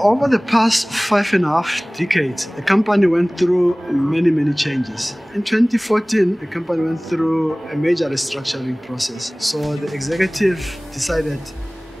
Over the past five and a half decades, the company went through many, many changes. In 2014, the company went through a major restructuring process. So the executive decided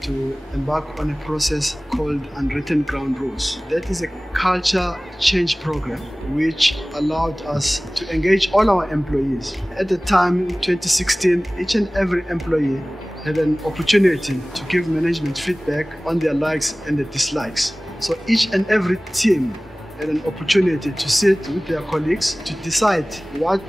to embark on a process called Unwritten Ground Rules. That is a culture change program which allowed us to engage all our employees. At the time, 2016, each and every employee had an opportunity to give management feedback on their likes and their dislikes. So each and every team had an opportunity to sit with their colleagues to decide what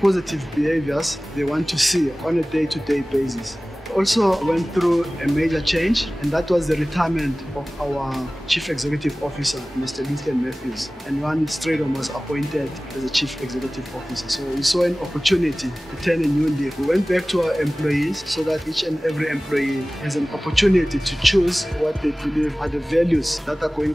positive behaviors they want to see on a day-to-day -day basis also went through a major change, and that was the retirement of our Chief Executive Officer, Mr. Winston Matthews, and Johan Strydom was appointed as the Chief Executive Officer. So we saw an opportunity to turn a new leaf. We went back to our employees so that each and every employee has an opportunity to choose what they believe are the values that are going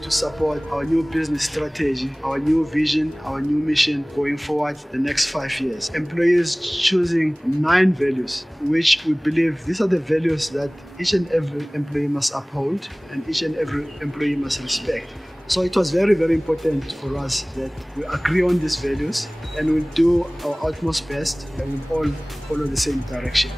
to support our new business strategy, our new vision, our new mission going forward the next five years. Employees choosing nine values, which we believe these are are the values that each and every employee must uphold and each and every employee must respect. So it was very, very important for us that we agree on these values and we'll do our utmost best and we'll all follow the same direction.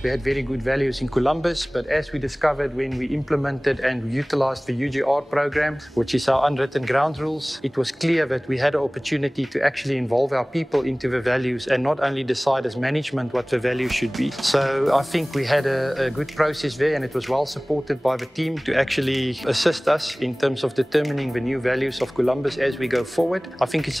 We had very good values in Columbus, but as we discovered when we implemented and utilized the UGR program, which is our unwritten ground rules, it was clear that we had an opportunity to actually involve our people into the values and not only decide as management what the values should be. So I think we had a, a good process there and it was well supported by the team to actually assist us in terms of determining the new values of Columbus as we go forward. I think it's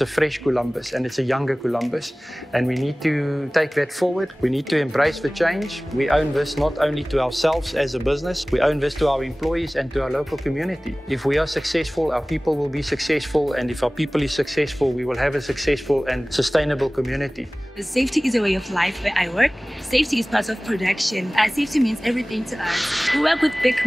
a fresh Columbus and it's a younger Columbus and we need to take that forward. We need to embrace the change. We own this not only to ourselves as a business, we own this to our employees and to our local community. If we are successful, our people will be successful, and if our people is successful, we will have a successful and sustainable community. Safety is a way of life where I work. Safety is part of production. Uh, safety means everything to us. We work with big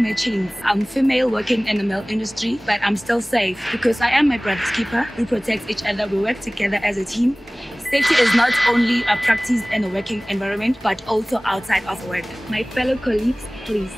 machines. I'm female working in the milk industry, but I'm still safe because I am my brother's keeper. We protect each other. We work together as a team. Safety is not only a practice in a working environment, but also outside of work. My fellow colleagues, please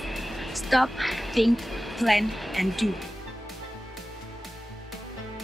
stop, think, plan, and do.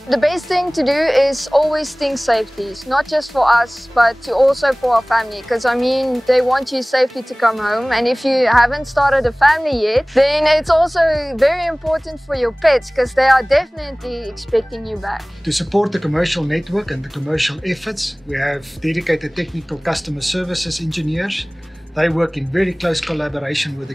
The best thing to do is always think safety, not just for us, but to also for our family. Because I mean, they want you safely to come home. And if you haven't started a family yet, then it's also very important for your pets because they are definitely expecting you back. To support the commercial network and the commercial efforts, we have dedicated technical customer services engineers they work in very close collaboration with the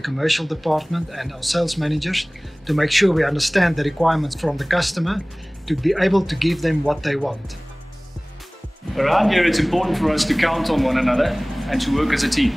commercial department and our sales managers to make sure we understand the requirements from the customer to be able to give them what they want. Around here, it's important for us to count on one another and to work as a team.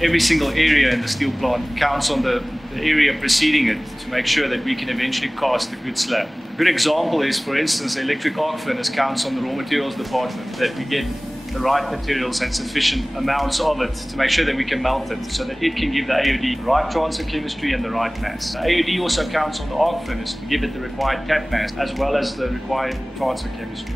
Every single area in the steel plant counts on the, the area preceding it to make sure that we can eventually cast a good slab. A good example is, for instance, the electric arc furnace counts on the raw materials department that we get the right materials and sufficient amounts of it to make sure that we can melt it so that it can give the AOD the right transfer chemistry and the right mass. The AOD also counts on the arc furnace to give it the required tap mass as well as the required transfer chemistry.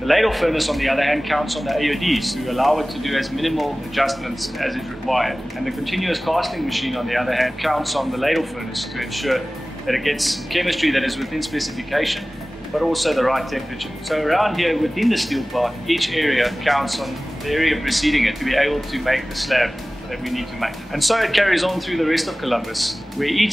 The ladle furnace on the other hand counts on the AODs to allow it to do as minimal adjustments as is required. And the continuous casting machine on the other hand counts on the ladle furnace to ensure that it gets chemistry that is within specification but also the right temperature. So around here within the steel plant, each area counts on the area preceding it to be able to make the slab that we need to make. And so it carries on through the rest of Columbus, where each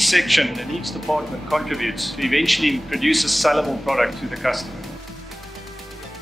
section and each department contributes to eventually produce a sellable product to the customer.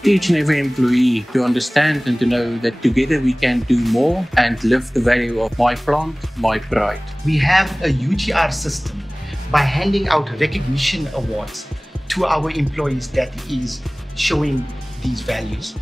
Each and every employee to understand and to know that together we can do more and live the value of my plant, my pride. We have a UGR system by handing out recognition awards to our employees that is showing these values.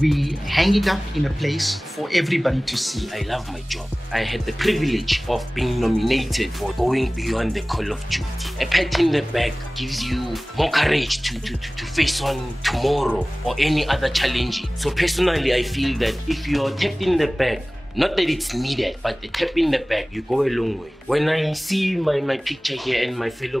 We hang it up in a place for everybody to see. I love my job. I had the privilege of being nominated for going beyond the call of duty. A pat in the back gives you more courage to, to, to, to face on tomorrow or any other challenge. So personally, I feel that if you're tapped in the back not that it's needed, but the tap in the back, you go a long way. When I see my, my picture here and my fellow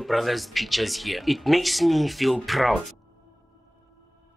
brothers' pictures here, it makes me feel proud.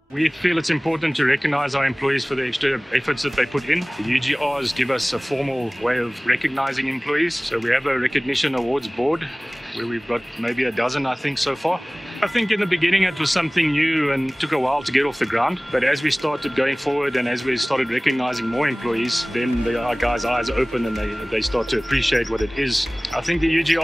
We feel it's important to recognize our employees for the extra efforts that they put in. The UGRs give us a formal way of recognizing employees. So we have a recognition awards board where we've got maybe a dozen, I think, so far. I think in the beginning it was something new and took a while to get off the ground. But as we started going forward and as we started recognizing more employees, then the, our guys' eyes open and they, they start to appreciate what it is. I think the UGR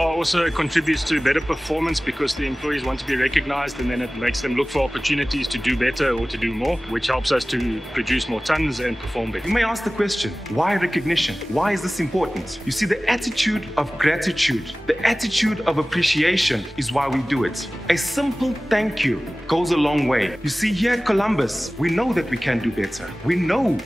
also contributes to better performance because the employees want to be recognized and then it makes them look for opportunities to do better or to do more, which helps us to produce more tons and perform better. You may ask the question, why recognition? Why is this important? You see, the attitude of gratitude, the attitude of appreciation is why we do it. A simple thank you goes a long way. You see, here at Columbus, we know that we can do better. We know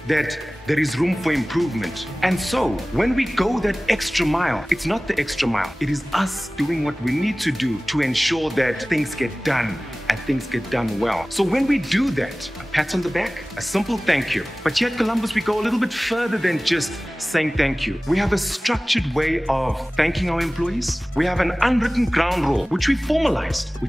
that there is room for improvement. And so, when we go that extra mile, it's not the extra mile, it is us doing what we need to do to ensure that things get done and things get done well. So when we do that, a pat on the back, a simple thank you. But here at Columbus, we go a little bit further than just saying thank you. We have a structured way of thanking our employees. We have an unwritten ground rule, which we formalized. We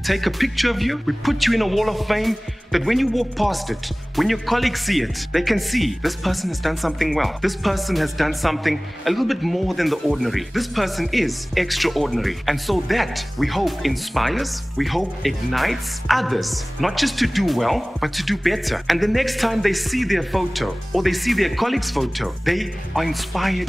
take a picture of you, we put you in a wall of fame, that when you walk past it, when your colleagues see it, they can see this person has done something well. This person has done something a little bit more than the ordinary. This person is extraordinary. And so that we hope inspires, we hope ignites others, not just to do well, but to do better. And the next time they see their photo or they see their colleague's photo, they are inspired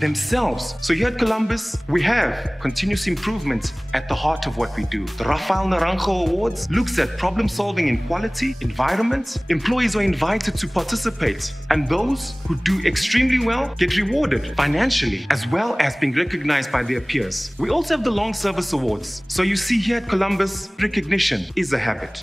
themselves. So here at Columbus, we have continuous improvement at the heart of what we do. The Rafael Naranjo Awards looks at problem solving in quality, environment. Employees are invited to participate, and those who do extremely well get rewarded financially as well as being recognized by their peers. We also have the Long Service Awards. So you see here at Columbus, recognition is a habit.